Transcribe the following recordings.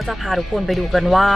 ก็จะพาทุกคนไปดูกันว่า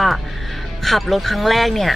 ขับรถครั้งแรกเนี่ย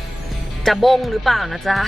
จะบ้งหรือเปล่านะจ๊ะ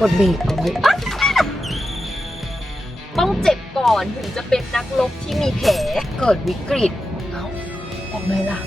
กดบีบเอาไว้ต้องเจ็บก่อนถึงจะเป็นนักลบที่มีแผลเกิดวิกฤตเอ้าทำไมล่ะ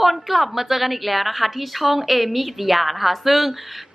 คนกลับมาเจอกันอีกแล้วนะคะ ที่ช่องเอมี่กิติยานะคะ ซึ่ง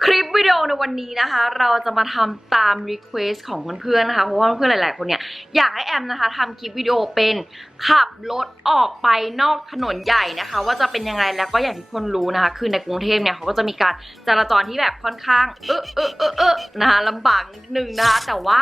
คลิปวิดีโอในวันนี้นะคะ เราจะมาทำตามรีเควสของเพื่อนๆนะคะ เพราะว่าเพื่อนๆหลายๆคนเนี่ย อยากให้แอมนะคะทำคลิปวิดีโอเป็นขับรถออกไปนอกถนนใหญ่นะคะ ว่าจะเป็นยังไงแล้วก็อย่างที่คนรู้นะคะ คือในกรุงเทพเนี่ยเขาก็จะมีการจราจรที่แบบค่อนข้าง เออเออเออเออนะคะลำบากนิดนึงนะคะแต่ว่า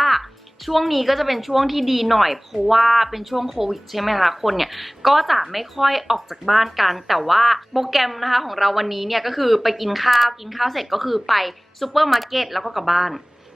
ช่วงนี้ก็จะเป็นช่วงที่ดีหน่อย เพราะว่าเป็นช่วงโควิดใช่ไหมคะคนเนี่ยก็จะไม่ค่อยออกจากบ้านกัน แต่ว่าโปรแกรมนะคะของเราวันนี้เนี่ยก็คือไปกินข้าวกินข้าวเสร็จก็คือไปซูเปอร์มาร์เก็ตแล้วก็กลับบ้าน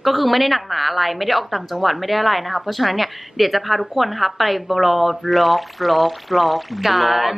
ก็คือไม่ได้หนักหนาอะไรไม่ได้ออกต่างจังหวัดไม่ได้อะไรนะคะเพราะฉะนั้นเนี่ยเดี๋ยวจะพาทุกคนนะคะไปบล็อกบล็อกบล็อกบล็อกกัน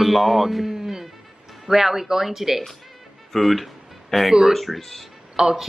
Vlog. Where are we going today Food and Food. groceries. โอเค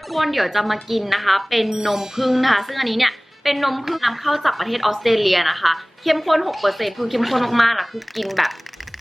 ทุกคนเดี๋ยวจะมากินนะคะ เป็นนมผึ้งนะคะ ซึ่งอันนี้เนี่ยเป็นนมผึ้งนำเข้าจากประเทศออสเตรเลียนะคะ เข้มข้น 6%คือเข้มข้นมากๆนะคือกินแบบ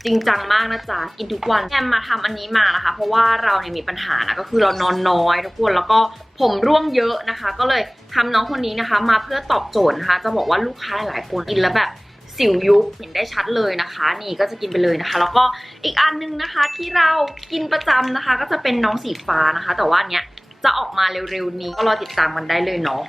จริงจังมากนะจ๊ะกินทุกวันแอมมาทำอันนี้มานะคะ เพราะว่าเราเนี่ยมีปัญหานะก็คือเรานอนน้อยทุกคนแล้วก็ผมร่วงเยอะนะคะ ก็เลยทำน้องคนนี้นะคะ มาเพื่อตอบโจทย์นะคะ จะบอกว่าลูกค้าหลายๆคนกินแล้วแบบ สิวยุบเห็นได้ชัดเลยนะคะ นี่ก็จะกินไปเลยนะคะ แล้วก็อีกอันนึงนะคะที่เรากินประจำนะคะ ก็จะเป็นน้องสีฟ้านะคะ แต่ว่าเนี้ยจะออกมาเร็วๆนี้ก็รอติดตามกันได้เลยเนาะ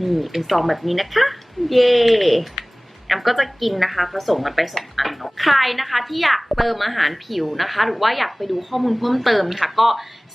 นี่เป็นซองแบบนี้นะคะ เย่แอมก็จะกินนะคะผสมกันไป 2 อันเนาะใครนะคะที่อยากเติมอาหารผิวนะคะ หรือว่าอยากไปดูข้อมูลเพิ่มเติมนะคะก็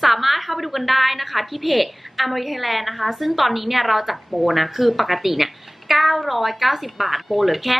สามารถเข้าไปดูกันได้นะคะ ที่เพจอ m ม r i ไทยแลนด์นะคะ ซึ่งตอนนี้เนี่ยเราจัดโปรนะ คือปกติเนี่ย 990 บาทโปรเหลือแค่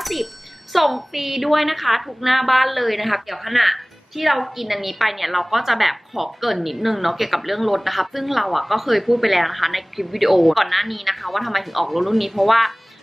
590 ส่งฟรีด้วยนะคะ ทุกหน้าบ้านเลยนะคะ เดี๋ยวขณะที่เรากินอันนี้ไปเนี่ยเราก็จะแบบขอเกินนิดนึงเนาะเกี่ยวกับเรื่องรถนะคะ ซึ่งเราอะก็เคยพูดไปแล้วนะคะ ในคลิปวิดีโอก่อนหน้านี้นะคะ ว่าทำไมถึงออกรถรุ่นนี้เพราะว่า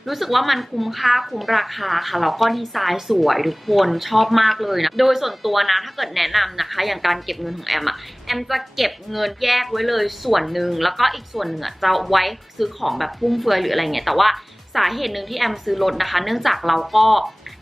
รู้สึกว่ามันคุ้มค่าคุ้มราคาค่ะแล้วก็ดีไซน์สวยทุกคนชอบมากเลยนะ โดยส่วนตัวนะถ้าเกิดแนะนำนะคะ อย่างการเก็บเงินของแอมอะแอมจะเก็บเงินแยกไว้เลยส่วนหนึ่งแล้วก็อีกส่วนหนึ่งอะจะไว้ซื้อของแบบฟุ่มเฟือยหรืออะไรเงี้ยแต่ว่าสาเหตุหนึ่งที่แอมซื้อรถนะคะ เนื่องจากเราก็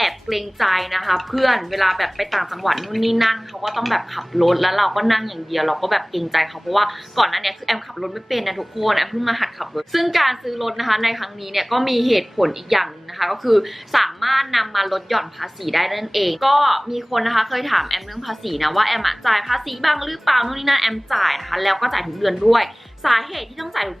อบเกรงใจนะคะ เพื่อนเวลาแบบไปต่างจังหวัดนู่นนี่นั่นเขาก็ต้องแบบขับรถแล้วเราก็นั่งอย่างเดียวเราก็แบบเกรงใจเขาเพราะว่าก่อนหน้านี้คือแอมขับรถไม่เป็นนะทุกคนแอมเพิ่งมาหัดขับรถซึ่งการซื้อรถนะคะในครั้งนี้เนี่ยก็มีเหตุผลอีกอย่างนะคะ ก็คือสามารถนำมาลดหย่อนภาษีได้นั่นเอง ก็มีคนนะคะเคยถามแอมเรื่องภาษีนะว่าแอมจ่ายภาษีบ้างหรือเปล่านู่นนี่นั่นแอมจ่ายนะคะแล้วก็จ่ายทุกเดือนด้วย สาเหตุที่ต้องจ่ายทุก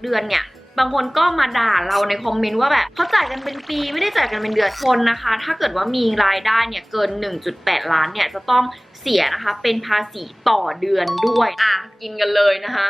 เดือนเนี่ย บางคนก็มาด่าเราในคอมเมนต์ว่าแบบเขาจ่ายกันเป็นปีไม่ได้จ่ายกันเป็นเดือนคนนะคะ ถ้าเกิดว่ามีรายได้เนี่ยเกิน 1.8 ล้านเนี่ยจะต้องเสียนะคะ เป็นภาษีต่อเดือนด้วย อะกินกันเลยนะคะ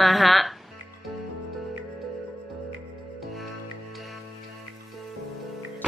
มาฮะ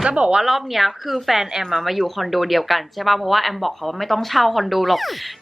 จะบอกว่ารอบเนี้ยคือแฟนแอมมาอยู่คอนโดเดียวกันใช่ป่ะเพราะว่าแอมบอกเขาว่าไม่ต้องเช่าคอนโดหรอก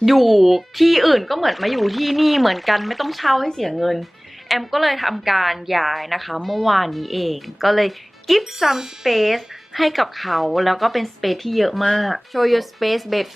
อยู่ที่อื่นก็เหมือนมาอยู่ที่นี่เหมือนกันไม่ต้องเช่าให้เสียเงิน แอมก็เลยทำการย้ายนะคะ เมื่อวานนี้เอง ก็เลย give some space ให้กับเขาแล้วก็เป็น space ที่เยอะมาก show your space babe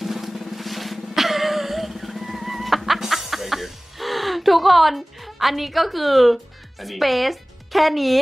Right here. ทุกคนอันนี้ก็คืออันนี้ space แค่นี้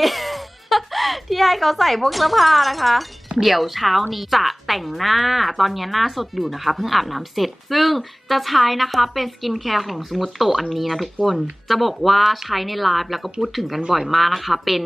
ที่ให้เขาใส่พวกเสื้อผ้านะคะ เดี๋ยวเช้านี้จะแต่งหน้าตอนนี้หน้าสดอยู่นะคะ เพิ่งอาบน้ำเสร็จ ซึ่งจะใช้นะคะเป็นสกินแคร์ของสมุตโตอันนี้นะทุกคน จะบอกว่าใช้ในไลฟ์แล้วก็พูดถึงกันบ่อยมากนะคะ เป็น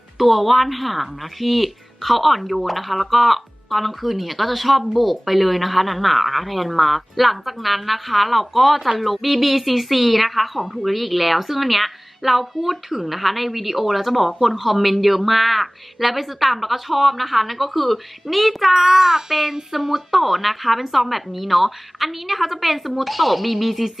ตัวว่านหางนะที่เขาอ่อนโยนนะคะ แล้วก็ตอนกลางคืนเนี่ยก็จะชอบโบกไปเลยนะคะหนาๆนะแทนมาหลังจากนั้นนะคะ เราก็จะลง BBCC นะคะของถูกแล้วอีกแล้ว ซึ่งอันเนี้ย เราพูดถึงนะคะในวิดีโอแล้วจะบอกว่าคนคอมเมนต์เยอะมาก และไปซื้อตามแล้วก็ชอบนะคะ นั่นก็คือนี่จ้าเป็นสมูทโตนะคะ เป็นซองแบบนี้เนาะอันนี้นะคะจะเป็นสมูทโต BBCC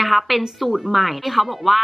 นะคะ เป็นสูตรใหม่ที่เขาบอกว่า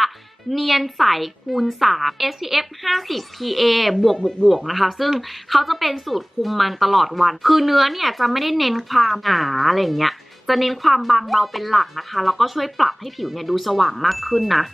เนียนใสคูณ 3 SPF 50 PA บวกบวกบวกนะคะ ซึ่งเขาจะเป็นสูตรคุมมันตลอดวัน คือเนื้อเนี่ยจะไม่ได้เน้นความหนาอะไรอย่างเงี้ยจะเน้นความบางเบาเป็นหลักนะคะ แล้วก็ช่วยปรับให้ผิวเนี่ยดูสว่างมากขึ้นนะ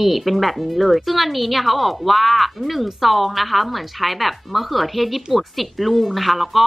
นี่เป็นแบบนี้เลย ซึ่งอันนี้เนี่ยเขาบอกว่า1ซองนะคะ เหมือนใช้แบบมะเขือเทศญี่ปุ่น 10 ลูกนะคะ แล้วก็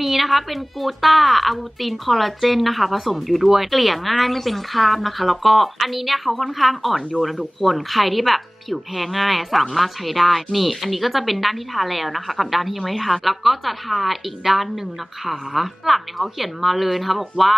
มีนะคะเป็นกูต้าอะบูตินคอลลาเจนนะคะ ผสมอยู่ด้วย เกลี่ยง่ายไม่เป็นคราบนะคะ แล้วก็อันนี้เนี่ยเขาค่อนข้างอ่อนโยนนะทุกคน ใครที่แบบผิวแพ้ง่ายสามารถใช้ได้ นี่ อันนี้ก็จะเป็นด้านที่ทาแล้วนะคะ กับด้านที่ยังไม่ทา แล้วก็จะทาอีกด้านหนึ่งนะคะ หลังเนี่ยเขาเขียนมาเลยนะคะบอกว่า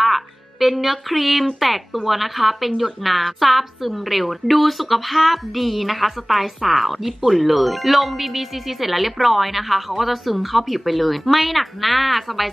เป็นเนื้อครีมแตกตัวนะคะ เป็นหยดน้ำซาบซึมเร็ว ดูสุขภาพดีนะคะ สไตล์สาวญี่ปุ่นเลย ลง BBCC เสร็จแล้วเรียบร้อยนะคะ เขาก็จะซึมเข้าผิวไปเลย ไม่หนักหน้า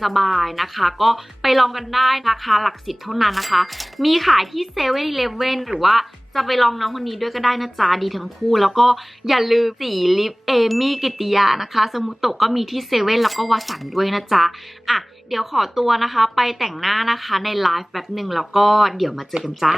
สบายๆนะคะ ก็ไปลองกันได้ราคาหลักสิบเท่านั้นนะคะ มีขายที่เซเว่นเลเว่นหรือว่า จะไปลองน้องคนนี้ด้วยก็ได้นะจ๊ะดีทั้งคู่ แล้วก็อย่าลืมสีลิปเอมี่กิติยานะคะ สมุโตะก็มีที่เซเว่นแล้วก็วาสันด้วยนะจ๊ะอะเดี๋ยวขอตัวนะคะ ไปแต่งหน้านะคะในไลฟ์แบบหนึ่งแล้วก็เดี๋ยวมาเจอกันจ้า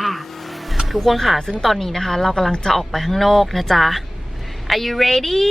ทุกคนค่ะ ซึ่งตอนนี้นะคะ เรากำลังจะออกไปข้างนอกนะจ๊ะ Are you ready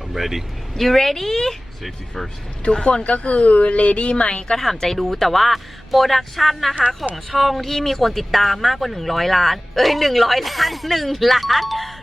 I'm ready. You ready Safety first. ทุกคนก็คือ Lady ไหมก็ถามใจดูแต่ว่าโปรดักชันนะคะของช่องที่มีคนติดตามมากกว่า 100 ล้าน เอ้ย 100 ล้าน 1 ล้าน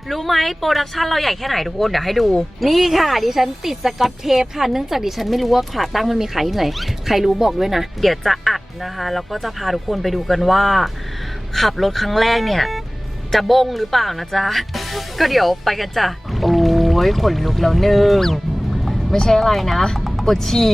รู้ไหมโปรดักชันเราใหญ่แค่ไหนทุกคน เดี๋ยวให้ดู นี่ค่ะ ดิฉันติดสกอตเทปค่ะ เนื่องจากดิฉันไม่รู้ว่าขาตั้งมันมีขายที่ไหน ใครรู้บอกด้วยนะ เดี๋ยวจะอัดนะคะ แล้วก็จะพาทุกคนไปดูกันว่า ขับรถครั้งแรกเนี่ย จะบงหรือเปล่านะจ๊ะ ก็เดี๋ยวไปกันจ้ะ โอ้ยขนลุกแล้วหนึ่ง ไม่ใช่อะไรนะปวดฉี่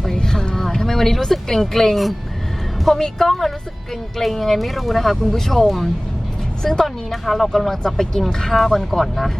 ไปค่ะทำไมวันนี้รู้สึกเกรงๆพอมีกล้องแล้วรู้สึกเกรงๆยังไงไม่รู้นะคะ คุณผู้ชม ซึ่งตอนนี้นะคะ เรากำลังจะไปกินข้าวกันก่อนนะ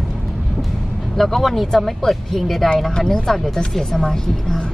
แล้วก็วันนี้จะไม่เปิดเพลงใด ๆนะคะ เนื่องจากเดี๋ยวจะเสียสมาธินะคะ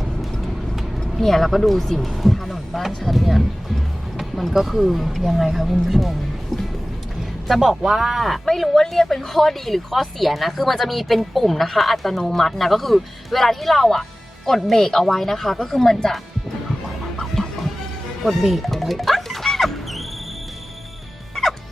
เนี่ยแล้วก็ดูสิถนนบ้านฉันเนี่ย มันก็คือยังไงคะคุณผู้ชม จะบอกว่าไม่รู้ว่าเรียกเป็นข้อดีหรือข้อเสียนะ คือมันจะมีเป็นปุ่มนะคะ อัตโนมัตินะ ก็คือเวลาที่เราอะ กดเบรกเอาไว้นะคะ ก็คือมันจะ กดเบรกเอาไว้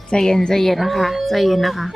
ใจเย็นใจเย็นนะคะใจเย็นนะคะ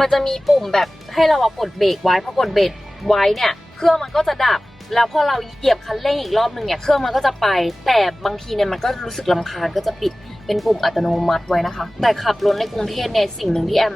มันจะมีปุ่มแบบให้เราอะกดเบรกไว้พอกดเบรกไว้เนี่ย เครื่องมันก็จะดับ แล้วพอเราเหยียบคันเร่งอีกรอบหนึ่งเนี่ยเครื่องมันก็จะไป แต่บางทีเนี่ยมันก็รู้สึกลำคาญก็จะปิด เป็นปุ่มอัตโนมัติไว้นะคะ แต่ขับรถในกรุงเทพเนี่ยสิ่งหนึ่งที่แอม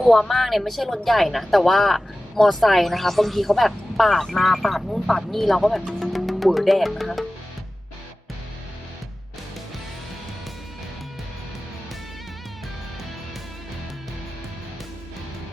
กลัวมากเนี่ยไม่ใช่รถใหญ่นะ แต่ว่ามอไซค์นะคะ บางทีเขาแบบปาดมาปาดนู่นปาดนี่เราก็แบบเบื่อแดดนะคะ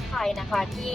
ใครนะคะที่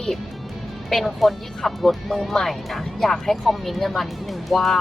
เป็นคนที่ขับรถมือใหม่นะอยากให้คอมเมนต์กันมานิดนึงว่า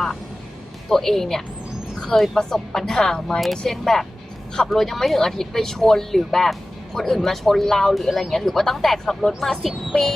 ตัวเองเนี่ยเคยประสบปัญหาไหมเช่นแบบ ขับรถยังไม่ถึงอาทิตย์ไปชนหรือแบบคนอื่นมาชนเราหรืออะไรเงี้ยหรือว่าตั้งแต่ขับรถมาสิบปี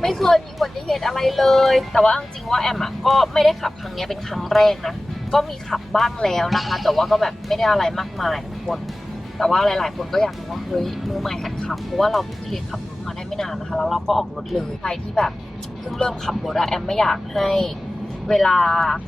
ไม่เคยมีอุบัติเหตุอะไรเลย แต่ว่าจริงๆว่าแอมอะก็ไม่ได้ขับครั้งนี้เป็นครั้งแรกนะก็มีขับบ้างแล้วนะคะ แต่ว่าก็แบบไม่ได้อะไรมากมายทุกคนแต่ว่าหลาย ๆ คนก็อยากรู้ว่าเฮ้ยมือใหม่หัดขับเพราะว่าเราเพิ่งเรียนขับรถมาได้ไม่นานนะคะ แล้วเราก็ออกรถเลยใครที่แบบเพิ่งเริ่มขับรถอะแอมไม่อยากให้เวลา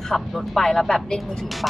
ขับรถไปแล้วแบบเล่นมือถือไป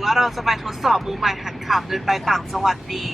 รือว่าเราจะไปทดสอบมือใหม่หัดขับโดยไปต่างจังหวัดดี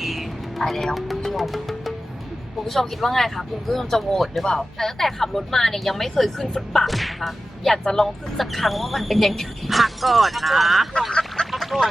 ตายแล้วคุณผู้ชมคุณผู้ชมคิดว่าไงคะคุณผู้ชมจะโหวตหรือเปล่า แต่ตั้งแต่ขับรถมาเนี่ยยังไม่เคยขึ้นฟุตปาดนะคะ อยากจะลองขึ้นสักครั้งว่ามันเป็นยังไงพักก่อนนะพักก่อน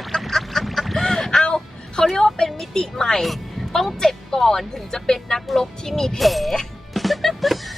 เอาเขาเรียกว่าเป็นมิติใหม่ ต้องเจ็บก่อนถึงจะเป็นนักรบที่มีแผล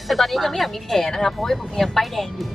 แต่ตอนนี้ยังไม่อยากมีแผลนะคะ เพราะว่าผมยังป้ายแดงอยู่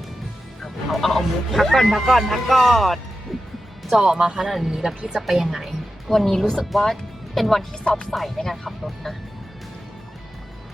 เอาเอาเอาเอามุกพักก่อนพักก่อนพักก่อน จ่อมาขนาดนี้แล้วพี่จะไปยังไง วันนี้รู้สึกว่าเป็นวันที่ซอฟใสในการขับรถนะ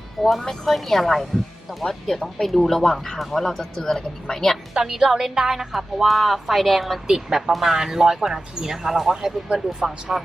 เพราะว่าไม่ค่อยมีอะไรนะแต่ว่าเดี๋ยวต้องไปดูระหว่างทางว่าเราจะเจออะไรกันอีกไหมเนี่ย ตอนนี้เราเล่นได้นะคะ เพราะว่าไฟแดงมันติดแบบประมาณร้อยกว่านาทีนะคะ เราก็ให้เพื่อนๆดูฟังก์ชัน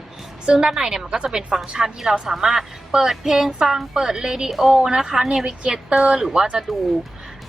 ซึ่งด้านในเนี่ยมันก็จะเป็นฟังก์ชันที่เราสามารถเปิดเพลงฟัง เปิดเรดิโอนะคะเนวิเกเตอร์หรือว่าจะดู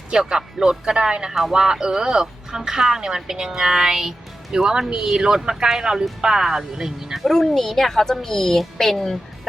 เกี่ยวกับรถก็ได้นะคะ ว่าเออข้างๆเนี่ยมันเป็นยังไง หรือว่ามันมีรถมาใกล้เราหรือเปล่าหรืออะไรอย่างนี้นะรุ่นนี้เนี่ยเขาจะมีเป็น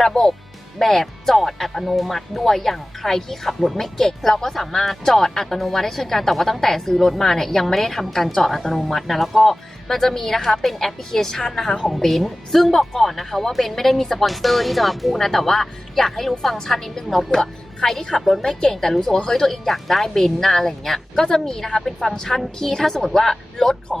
ระบบแบบจอดอัตโนมัติด้วยอย่างใครที่ขับรถไม่เก่งเราก็สามารถจอดอัตโนมัติได้เช่นกันแต่ว่าตั้งแต่ซื้อรถมาเนี่ยยังไม่ได้ทำการจอดอัตโนมัตินะแล้วก็ มันจะมีนะคะเป็นแอปพลิเคชันนะคะของเบนซ์ซึ่งบอกก่อนนะคะว่าเบนซ์ไม่ได้มีสปอนเซอร์ที่จะมาพูดนะ แต่ว่าอยากให้รู้ฟังก์ชันนิดนึงเนาะเผื่อใครที่ขับรถไม่เก่งแต่รู้สึกว่าเฮ้ยตัวเองอยากได้เบนซ์นะอะไรเงี้ย ก็จะมีนะคะเป็นฟังก์ชันที่ถ้าสมมติว่ารถของ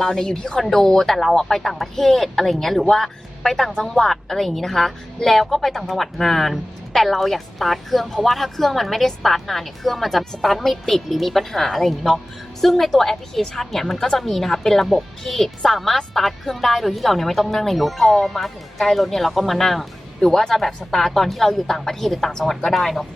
เราเนี่ยอยู่ที่คอนโด แต่เราอะไปต่างประเทศอะไรเงี้ยหรือว่า ไปต่างจังหวัดอะไรอย่างนี้นะคะ แล้วก็ไปต่างจังหวัดนาน แต่เราอยากสตาร์ทเครื่องเพราะว่าถ้าเครื่องมันไม่ได้สตาร์ทนานเนี่ยเครื่องมันจะสตาร์ทไม่ติดหรือมีปัญหาอะไรอย่างนี้เนาะซึ่งในตัวแอปพลิเคชันเนี่ยมันก็จะมีนะคะเป็นระบบที่สามารถสตาร์ทเครื่องได้โดยที่เราเนี่ยไม่ต้องนั่งในรถพอมาถึงใกล้รถเนี่ยเราก็มานั่ง หรือว่าจะแบบสตาร์ทตอนที่เราอยู่ต่างประเทศหรือต่างจังหวัดก็ได้เนาะ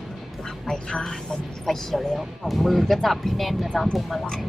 ไปค่ะตอนนี้ไฟเขียวแล้วสองมือก็จับให้แน่นนะจ๊ะพวงมาลัย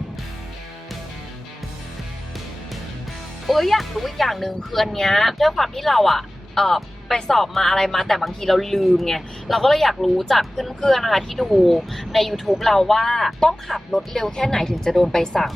เอ้ยอยากรู้อีกอย่างหนึ่งคืออันเนี้ยด้วยความที่เราอะเออไปสอบมาอะไรมาแต่บางทีเราลืมไงเราก็เลยอยากรู้จากเพื่อนๆนะคะที่ดูใน YouTube เราว่าต้องขับรถเร็วแค่ไหนถึงจะโดนใบสั่ง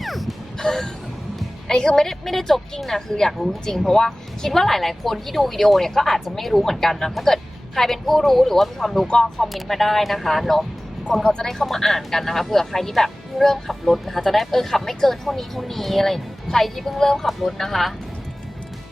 อันนี้คือไม่ได้ไม่ได้จบกิ้งนะคืออยากรู้จริงเพราะว่าคิดว่าหลาย ๆ คนที่ดูวิดีโอเนี่ยก็อาจจะไม่รู้เหมือนกันนะถ้าเกิดใครเป็นผู้รู้หรือว่ามีความรู้ก็คอมเมนต์มาได้นะคะเนาะ คนเขาจะได้เข้ามาอ่านกันนะคะเผื่อใครที่แบบเพิ่งเริ่มขับรถนะคะ จะได้เออขับไม่เกินเท่านี้เท่านี้อะไรใครที่เพิ่งเริ่มขับรถนะคะ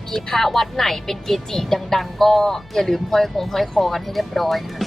มีพระวัดไหนเป็นเกจิดัง ๆ ก็อย่าลืมห้อยคงห้อยคอกันให้เรียบร้อยนะคะ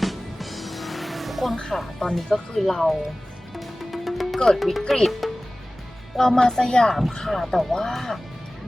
ทุกคนค่ะตอนนี้ก็คือเราเกิดวิกฤต เรามาสยามค่ะแต่ว่า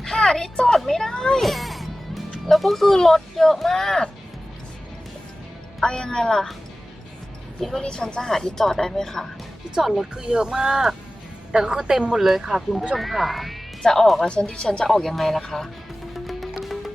หาที่จอดไม่ได้ แล้วก็คือรถเยอะมาก เอายังไงล่ะ คิดว่าดิฉันจะหาที่จอดได้ไหมคะ ที่จอดรถคือเยอะมาก แต่ก็คือเต็มหมดเลยค่ะ คุณผู้ชมค่ะ จะออกแล้วฉันที่ฉันจะออกยังไงล่ะคะ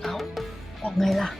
เอ้า ออกไงล่ะ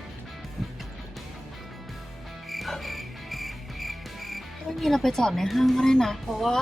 ไม่มีเราไปจอดในห้างก็ได้นะ เพราะว่า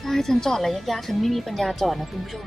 ถ้าให้ฉันจอดอะไรยากๆ ฉันไม่มีปัญญาจอดนะคุณผู้ชม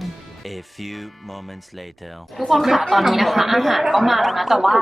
A few moments later. ทุกคนค่ะตอนนี้นะคะ อาหารก็มาแล้วนะ แต่ว่า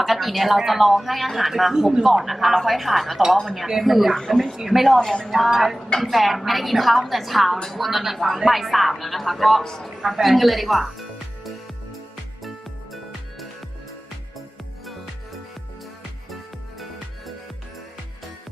ปกติเนี่ยเราจะรอให้อาหารมาครบก่อนนะคะ เราค่อยทานนะแต่ว่าวันเนี้ยคือไม่รอแล้วเพราะว่าคุณแฟนไม่ได้กินข้าวตั้งแต่เช้าเลยทุกคนตอนนี้บ่ายสามแล้วนะคะ ก็กินกันเลยดีกว่า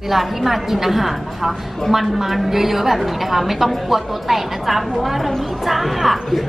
เวลาที่มากินอาหารนะคะมันมันๆ เยอะๆ แบบนี้นะคะ ไม่ต้องกลัวตัวแตกนะจ๊ะ เพราะว่าเรานี่จ้า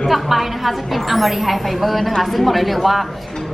กลับไปนะคะ จะกินอามารีไฮไฟเบอร์นะคะ ซึ่งบอกได้เลยว่า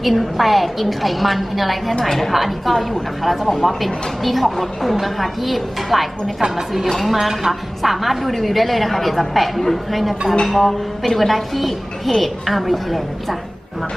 กินแตกกินไขมันกินอะไรแค่ไหนนะคะ อันนี้ก็อยู่นะคะ เราจะบอกว่าเป็นดีท็อกลดพุงนะคะ ที่หลายคนกลับมาซื้อเยอะมากๆนะคะ สามารถดูรีวิวได้เลยนะคะ เดี๋ยวจะแปะรีวิวให้นะจ๊ะแล้วก็ไปดูกันได้ที่เพจอามารีไทยแลนด์นะจ๊ะมา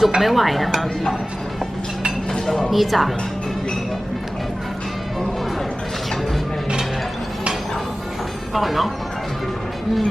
จุกไม่ไหวนะคะ นี่จ้ะอร่อยเนาะอืม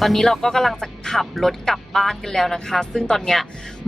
ตอนนี้เราก็กำลังจะขับรถกลับบ้านกันแล้วนะคะ ซึ่งตอนเนี้ย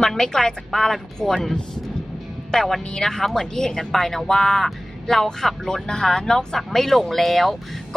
มันไม่ไกลจากบ้านแล้วทุกคน แต่วันนี้นะคะ เหมือนที่เห็นกันไปนะว่า เราขับรถนะคะ นอกจากไม่หลงแล้ว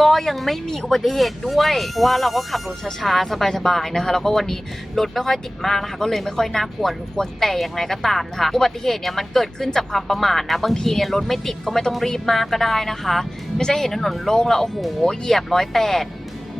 ก็ยังไม่มีอุบัติเหตุด้วยเพราะว่าเราก็ขับรถช้าๆสบายๆนะคะ แล้วก็วันนี้รถไม่ค่อยติดมากนะคะ ก็เลยไม่ค่อยน่ากลัวทุกคนแต่อยังไงก็ตามนะคะ อุบัติเหตุเนี่ยมันเกิดขึ้นจากความประมาทนะบางทีเนี่ยรถไม่ติดก็ไม่ต้องรีบมากก็ได้นะคะ ไม่ใช่เห็นถนนโล่งแล้วโอ้โหเหยียบร้อยแปด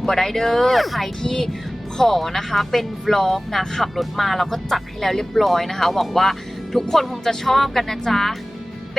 บ่ได้เด้อใครที่ขอนะคะเป็นวล็อกนะขับรถมาเราก็จัดให้แล้วเรียบร้อยนะคะหวังว่าทุกคนคงจะชอบกันนะจ๊ะ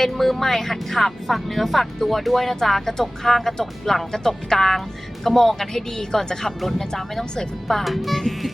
เป็นมือใหม่หัดขับฝากเนื้อฝากตัวด้วยนะจ๊ะ กระจกข้างกระจกหลังกระจกกลาง ก็มองกันให้ดีก่อนจะขับรถนะจ๊ะ ไม่ต้องเสยฟุตบาท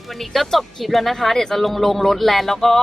วันนี้ก็จบคลิปแล้วนะคะ เดี๋ยวจะลงลงรถแล้วแล้วก็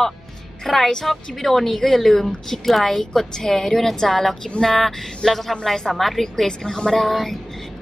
ใครชอบคลิปวิดีโอนี้ก็อย่าลืมคลิกไลค์กดแชร์ให้ด้วยนะจ๊ะ แล้วคลิปหน้าเราจะทำอะไรสามารถรีเควสกันเข้ามาได้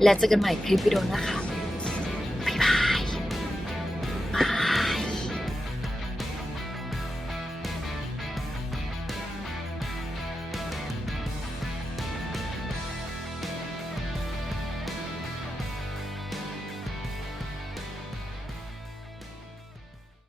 และเจอกันใหม่คลิปวิดีโอนะคะ